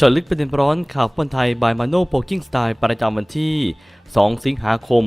จาะลึกประเด็นร้อนข่าวฟุตบอลไทยบายมาโนโปกิ้งสไตล์ประจำวันที่ 2 สิงหาคม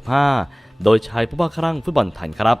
2565 โดยชายผู้บ้าคลั่งฟุตบอลไทยครับ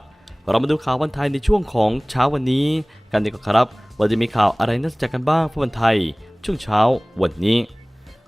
เรามาดูข่าววันไทยในช่วงของเช้าวันนี้ กันดีกว่าครับว่าจะมีข่าวอะไรน่าสนใจกันบ้างฟุตบอลไทย ช่วงเช้าวันนี้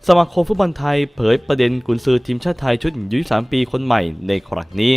สมาคมฟุตบอลไทยเผยประเด็นกุนซือทีมชาติไทยชุดอายุ23ปีคนใหม่ในครั้งนี้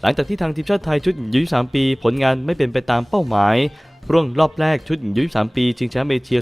หลังจากที่ทางทีมชาติไทยชุดอายุ23ปี ผลงานไม่เป็นไปตามเป้าหมาย ร่วงรอบแรกชุดอายุ23ปีชิงแชมป์เอเชีย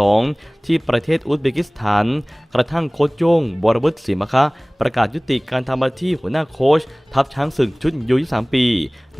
2022 ที่ประเทศอุซเบกิสถาน กระทั่งโค้ชโย่งบรวุฒิศรีมะคะ ประกาศยุติการทำหน้าที่หัวหน้าโค้ชทัพช้างศึกชุดอายุ23ปี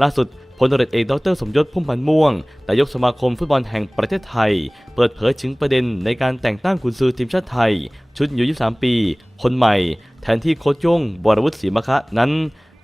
ล่าสุดพลตรวจเอกดรสมยศพุ่มพันธ์ม่วง นายกสมาคมฟุตบอลแห่งประเทศไทย เปิดเผยถึงประเด็นในการแต่งตั้งกุนซือทีมชาติไทย ชุดอายุ23 ปี คนใหม่ แทนที่โค้ชโย่งบรวุฒิศรีมะคะนั้น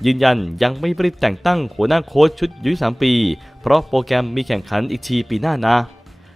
ยืนยันยังไม่ได้แต่งตั้งหัวหน้าโค้ชชุดยุ23ปี เพราะโปรแกรมมีแข่งขันอีกทีปีหน้านะ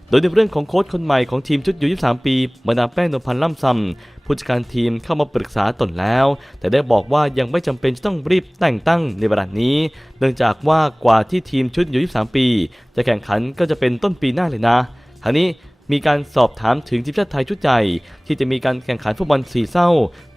โดยในเรื่องของโค้ชคนใหม่ของทีมชุดยุ23ปีมาดามแป้งนวลพันธ์ล่ำซำผู้จัดการทีมเข้ามาปรึกษาตนแล้ว แต่ได้บอกว่ายังไม่จำเป็นต้องรีบแต่งตั้งในเวลานี้ เนื่องจากว่ากว่าที่ทีมชุดยุ23ปี จะแข่งขันก็จะเป็นต้นปีหน้าเลยนะทางนี้มีการสอบถามถึงทีมชาติไทยชุดใหญ่ที่จะมีการแข่งขันฟุตบอลสีเศร้า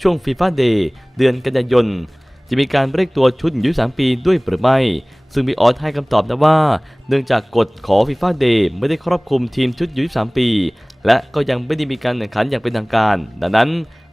ช่วงฟีฟ่าเดย์เดือนกันยายน จะมีการเรียกตัวชุดอายุ3ปีด้วยหรือไม่ ซึ่งมีออสให้คำตอบนะว่า เนื่องจากกฎขอฟีฟ่าเดย์ไม่ได้ครอบคลุมทีมชุดอายุ3ปี และก็ยังไม่ได้มีการแข่งขันอย่างเป็นทางการ ดังนั้น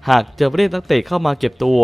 หากจะเรียกนักเตะเข้ามาเก็บตัว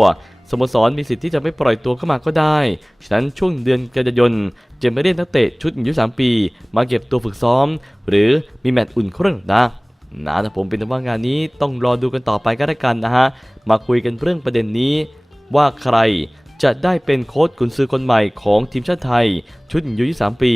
สโมสรมีสิทธิ์ที่จะไม่ปล่อยตัวเข้ามาก็ได้ ฉะนั้นช่วงเดือนกันยายนจะไม่เรียกนักเตะชุดอายุ3ปี มาเก็บตัวฝึกซ้อม หรือมีแมตช์อุ่นเครื่องนะนะแต่ผมเป็นว่างานนี้ต้องรอดูกันต่อไปก็แล้วกันนะฮะ มาคุยกันเรื่องประเด็นนี้ ว่าใคร จะได้เป็นโค้ชกุนซือคนใหม่ของทีมชาติไทย ชุดอายุ23 ปี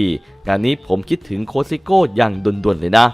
งานนี้ผมคิดถึงโค้ชซิโก้อย่างด่วนๆเลยนะ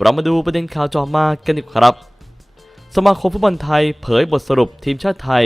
เรามาดูประเด็นข่าวจอมากันดีกว่าครับ สมาคมฟุตบอลไทยเผยบทสรุปทีมชาติไทย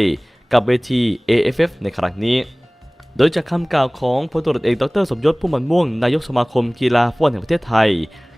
กับเวที AFF ในครั้งนี้ โดยจากคำกล่าวของพลตรวจเอกดรสมยศพุ่มันม่วง นายกสมาคมกีฬาฟุตบอลแห่งประเทศไทย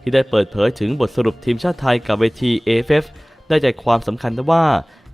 ที่ได้เปิดเผยถึงบทสรุปทีมชาติไทยกับเวที AFF ได้ใจความสำคัญนะว่า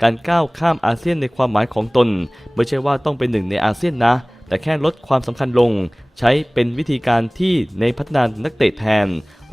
การก้าวข้ามอาเซียนในความหมายของตน ไม่ใช่ว่าต้องเป็นหนึ่งในอาเซียนนะ แต่แค่ลดความสำคัญลง ใช้เป็นวิธีการที่ในพัฒนานักเตะแทน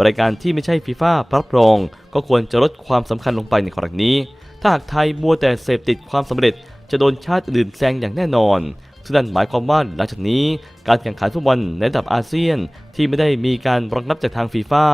รายการที่ไม่ใช่ฟีฟ่ารับรอง ก็ควรจะลดความสำคัญลงไปในครั้งนี้ ถ้าหากไทยมัวแต่เสพติดความสำเร็จ จะโดนชาติอื่นแซงอย่างแน่นอนซึ่งนั่นหมายความว่าหลังจากนี้การแข่งขันฟุตบอลในระดับอาเซียน ที่ไม่ได้มีการรองรับจากทางฟีฟ่า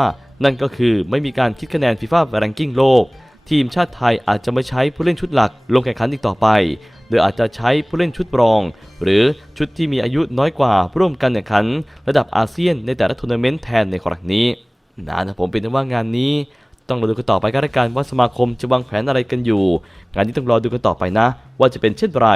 นั่นก็คือไม่มีการคิดคะแนนฟีฟ่าแรงกิ้งโลก ทีมชาติไทยอาจจะไม่ใช้ผู้เล่นชุดหลักลงแข่งขันอีกต่อไป โดยอาจจะใช้ผู้เล่นชุดรอง หรือชุดที่มีอายุน้อยกว่าร่วมกันแข่งขัน ระดับอาเซียนในแต่ละทัวร์นาเมนต์แทนในครั้งนี้นะผมเป็นว่างานนี้ต้องรอดูกันต่อไปก็แล้วกันว่าสมาคมจะวางแผนอะไรกันอยู่ งานนี้ต้องรอดูกันต่อไปนะ ว่าจะเป็นเช่นไร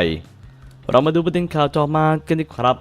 เรามาดูประเด็นข่าวจอมากันดีครับ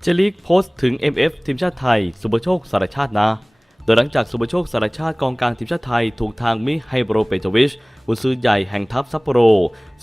เจลิกโพสต์ถึง MF ทีมชาติไทย สุบโชคสารชาตินะ โดยหลังจากสุบโชคสารชาติกองกลางทีมชาติไทยถูกทางมิไฮโบรเปโตวิช กุนซือใหญ่แห่งทัพซัปโปโร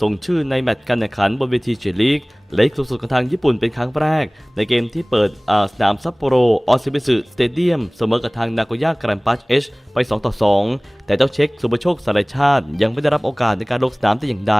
ส่งชื่อในแมตช์การแข่งขันบนเวทีเจลิกเล็กสุดๆของทางญี่ปุ่นเป็นครั้งแรก ในเกมที่เปิดสนามซัปโปโรออซิมิสึสเตเดียมเสมอกับทางนาโกย่าแกรนปัชเอชไป 2 ต่อ 2 แต่เจ้าเช็คสุบโชคสารชาติ ยังไม่ได้รับโอกาสในการลงสนามแต่อย่างใด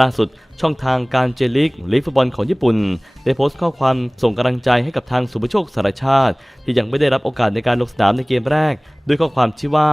ล่าสุดช่องทางการเจลิกลีกฟุตบอลของญี่ปุ่น ได้โพสต์ข้อความส่งกำลังใจให้กับทางสุภโชคสารชาติ ที่ยังไม่ได้รับโอกาสในการลงสนามในเกมแรก ด้วยข้อความที่ว่า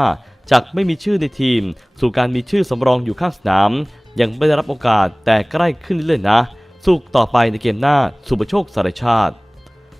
จากไม่มีชื่อในทีม สู่การมีชื่อสำรองอยู่ข้างสนาม ยังไม่ได้รับโอกาสแต่ใกล้ขึ้นเรื่อยๆนะ สู้ต่อไปในเกมหน้าสุภโชคสารชาติ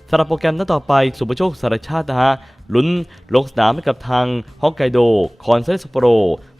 สำหรับโปรแกรมนัดต่อไปสุภโชคสารชาตินะฮะลุ้นลงสนามให้กับทางฮอกไกโด คอนเซสโปโร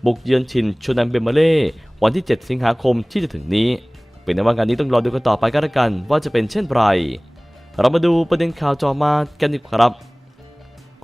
บุกเยือนชินชนันเบมเบเล่วันที่ 7 สิงหาคมที่จะถึงนี้ เป็นในว่างานนี้ต้องรอดูกันต่อไปก็แล้วกัน ว่าจะเป็นเช่นไรเรามาดูประเด็นข่าวจอมากันดีกว่าครับ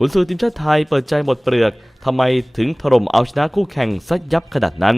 ขุนซือทีมชาติไทยเปิดใจหมดเปลือกทำไมถึงถล่มเอาชนะคู่แข่งซัดยับขนาดนั้น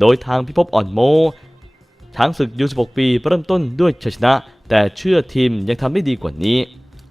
โดยทางพิภพอ่อนโม ช้างศึกยู16ปีเริ่มต้นด้วยชัยชนะ แต่เชื่อทีมยังทำได้ดีกว่านี้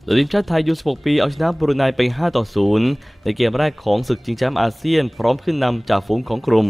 โดยทีมชาติไทยยู16ปีเอาชนะบรูไนไป 5 ต่อ 0 ในเกมแรกของศึกชิงแชมป์อาเซียน พร้อมขึ้นนำจากฝูงของกลุ่ม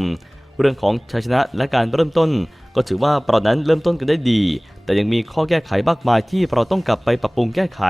เรื่องของชัยชนะและการเริ่มต้น ก็ถือว่าเรานั้นเริ่มต้นกันได้ดี แต่ยังมีข้อแก้ไขมากมายที่เราต้องกลับไปปรับปรุงแก้ไข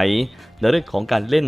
ในเรื่องของการเล่น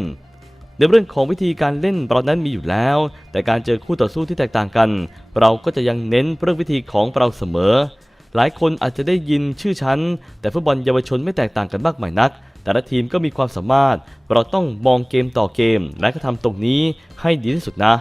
ในเรื่องของวิธีการเล่นเรานั้นมีอยู่แล้ว แต่การเจอคู่ต่อสู้ที่แตกต่างกัน เราก็จะยังเน้นเรื่องวิธีของเราเสมอ หลายคนอาจจะได้ยินชื่อชั้น แต่ฟุตบอลเยาวชนไม่แตกต่างกันมากมายนัก แต่ละทีมก็มีความสามารถ เราต้องมองเกมต่อเกม และก็ทำตรงนี้ให้ดีที่สุดนะ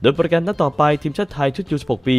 โดยโปรแกรมนัดต่อไปทีมชาติไทยชุดยู16ปี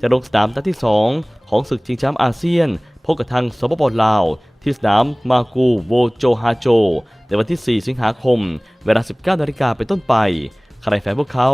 จะลงสนามนัดที่ 2 ของศึกชิงแชมป์อาเซียน พบกับทางสปปลาว ที่สนามมากูโวโจฮาโจ ในวันที่ 4 สิงหาคม เวลา 19นาฬิกาเป็นต้นไป ใครแฟนพวกเขา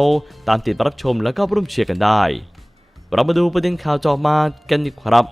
ตามติดรับชมแล้วก็ร่วมเชียร์กันได้ เรามาดูประเด็นข่าวจอมากันดีกครับ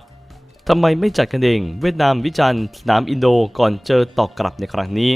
ทำไมไม่จัดกันเองเวียดนามวิจารณ์สนามอินโดก่อนเจอตอกกลับในครั้งนี้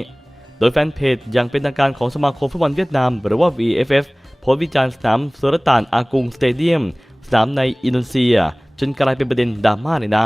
โดยแฟนเพจย่างเป็นทางการของสมาคมฟุตบอลเวียดนาม หรือว่า VFF โพสต์วิจารณ์สนามสุรตานอากุงสเตเดียม สนามในอินโดนีเซีย จนกลายเป็นประเด็นดราม่าเลยนะ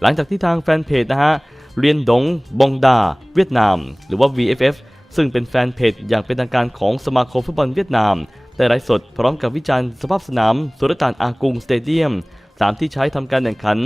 หลังจากที่ทางแฟนเพจนะฮะเรียนดงบงดา เวียดนาม หรือว่า VFF ซึ่งเป็นแฟนเพจอย่างเป็นทางการของสมาคมฟุตบอลเวียดนาม ได้ไลฟ์สดพร้อมกับวิจารณ์สภาพสนามสุรตานอากุงสเตเดียมสามที่ใช้ทำการแข่งขัน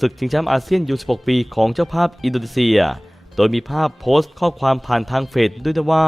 ศึกชิงแชมป์อาเซียนยู16ปีของเจ้าภาพอินโดนีเซีย โดยมีภาพโพสต์ข้อความผ่านทางเฟซด้วยว่า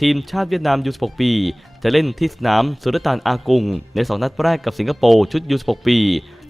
ทีมชาติเวียดนามยู16ปี จะเล่นที่สนามสุรตานอากุง ใน 2 นัดแรกกับสิงคโปร์ชุดยู16ปี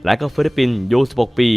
และก็ฟิลิปปินส์ยู16ปี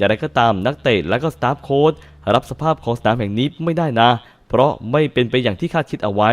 อย่างไรก็ตามนักเตะและก็สตาฟโค้ชรับสภาพของสนามแห่งนี้ไม่ได้นะ เพราะไม่เป็นไปอย่างที่คาดคิดเอาไว้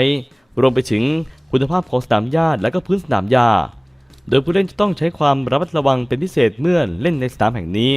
รวมไปถึงคุณภาพของสนามหญ้าและก็พื้นสนามหญ้าโดยผู้เล่นจะต้องใช้ความระมัดระวังเป็นพิเศษเมื่อเล่นในสนามแห่งนี้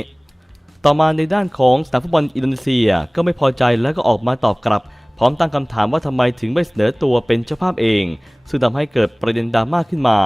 ต่อมาในด้านของสนามฟุตบอลอินโดนีเซียก็ไม่พอใจแล้วก็ออกมาตอบกลับ พร้อมตั้งคำถามว่าทำไมถึงไม่เสนอตัวเป็นเจ้าภาพเอง ซึ่งทำให้เกิดประเด็นดราม่าขึ้นมา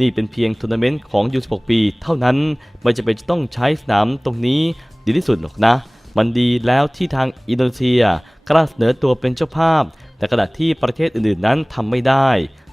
นี่เป็นเพียงทัวร์นาเมนต์ของยู16 ปี เท่านั้น ไม่จะเป็นจะต้องใช้สนามตรงนี้ดีที่สุดหรอกนะ มันดีแล้วที่ทางอินโดนีเซียกล้าเสนอตัวเป็นเจ้าภาพ แต่ขณะที่ประเทศอื่นๆนั้นทำไม่ได้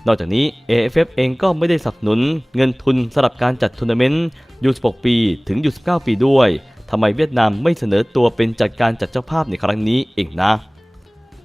นอกจากนี้ AFF เองก็ไม่ได้สนับสนุนเงินทุนสำหรับการจัดทัวร์นาเมนต์ยู16 ปีถึงยู19 ปีด้วยทำไมเวียดนามไม่เสนอตัวเป็นจัดการจัดเจ้าภาพในครั้งนี้เองนะ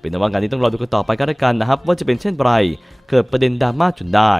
เป็นนว่างานนี้ต้องรอดูกันต่อไปก็แล้วกันนะครับ ว่าจะเป็นเช่นไร เกิดประเด็นดราม่าจนได้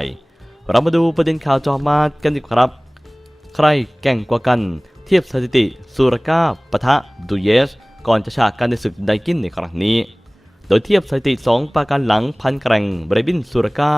เรามาดูประเด็นข่าวจอมากันดีกว่าครับ ใครแก่งกว่ากัน เทียบสถิติซูราก้าปะทะดูเยส ก่อนจะฉากกันในศึกไดกินในครั้งนี้ โดยเทียบสถิติ 2 ปราการหลังพันแกร่งเบรบินซูราก้า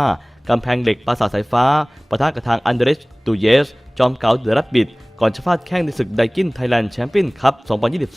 กำแพงเหล็กปราสาทสายฟ้าปะทะกับทางอันเดรสตูเยส จอมเก๋าเดรับบิด ก่อนจะฟาดแข้งในศึกไดกินไทยแลนด์แชมเปี้ยนคัพ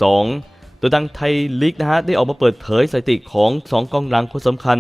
2022 โดยทางไทยลีกนะฮะได้ออกมาเปิดเผยสถิติของ 2 กองหลังคนสำคัญ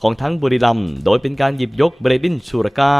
ของทั้งบุรีรัมย์โดยเป็นการหยิบยกเบรบินชูรากา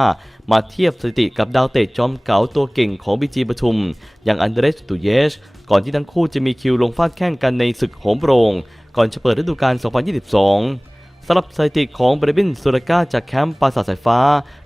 มาเทียบสถิติกับดาวเตะจอมเก๋าตัวเก่งของบีจีปทุม อย่างอันเดรสตูเยสก่อนที่ทั้งคู่จะมีคิวลงฟาดแข่งกันในศึกโหมโรง ก่อนจะเปิดฤดูกาล 2022สำหรับสถิติของเบรบินซูรากาจากแคมป์ปราสาทสายฟ้า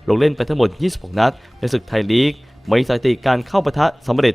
ลงเล่นไปทั้งหมด 26 นัดในศึกไทยลีกมีสถิติการเข้าปะทะสำเร็จ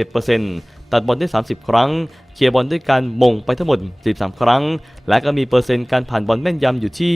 79.7% ตัดบอลได้ 30 ครั้ง เคลียร์บอลด้วยการมงไปทั้งหมด 13 ครั้ง และก็มีเปอร์เซ็นต์การผ่านบอลแม่นยำอยู่ที่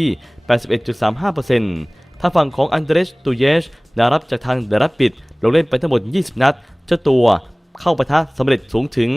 81.35%ถ้าฝั่งของอันเดรสตูเยชได้รับจากทางเดรับปิดลงเล่นไปทั้งหมด 20 นัด เจ้าตัวเข้าปะทะสำเร็จสูงถึง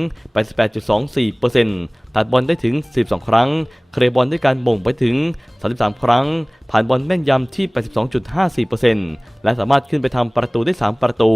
88.24%ตัดบอลได้ถึง 12 ครั้ง เคลียร์บอลด้วยการมงไปถึง 33 ครั้ง ผ่านบอลแม่นยำที่ 82.54%และสามารถขึ้นไปทำประตูได้ 3 ประตู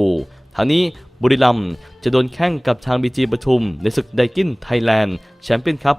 ทั้งนี้บุรีรัมย์จะโดนแข่งกับทางบีจีปทุม ในศึกไดกินไทยแลนด์แชมเปี้ยนคัพ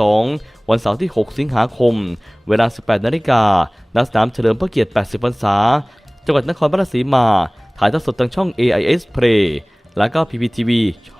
2022 วันเสาร์ที่ 6 สิงหาคม เวลา 18 นาฬิกาณสนามเฉลิมพระเกียรติ 80 พรรษา จังหวัดนครราชสีมา ถ่ายทอดสดทางช่อง AIS Play แล้วก็ PPTV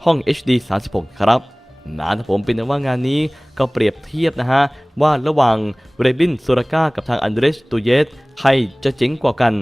ห้อง HD 36 ครับนะผมเป็นว่างานนี้ก็เปรียบเทียบนะฮะ ว่าระหว่างเรบินซูราก้ากับทางอันเดรสตูเยสใครจะเจ๋งกว่ากัน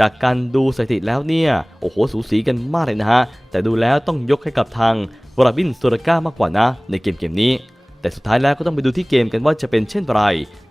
จากการดูสถิติแล้วเนี่ย โอ้โห สูสีกันมากเลยนะฮะ แต่ดูแล้วต้องยกให้กับทางวราบินซูราก้ามากกว่านะ ในเกมเกมนี้ แต่สุดท้ายแล้วก็ต้องไปดูที่เกมกันว่าจะเป็นเช่นไร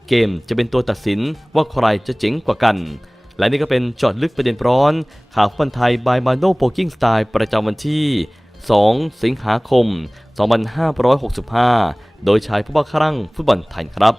เกมจะเป็นตัวตัดสินว่าใครจะเจ๋งกว่ากัน และนี่ก็เป็นจอดลึกประเด็นร้อน ข่าวฟุตบอลไทยบายมาโนโปกิ้งสไตล์ประจำวันที่ 2 สิงหาคม 2565 โดยชายผู้บ้าคลั่งฟุตบอลไทยครับ